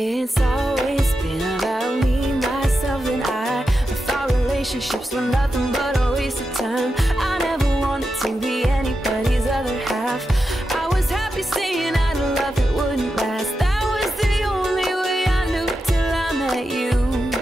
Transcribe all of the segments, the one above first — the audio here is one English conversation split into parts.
It's always been about me, myself, and I. I thought relationships were nothing but a waste of time. I never wanted to be anybody's other half. I was happy saying I'd love it wouldn't last. That was the only way I knew till I met you.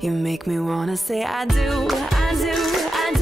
You make me wanna say I do, I do, I do.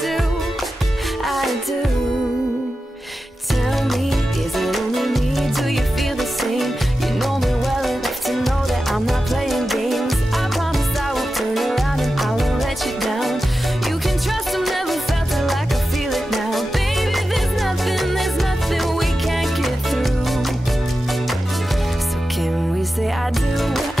I do.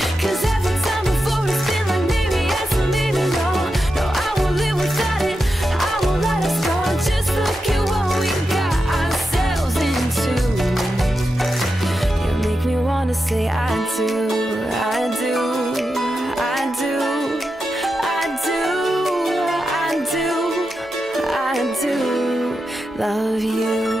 do love you.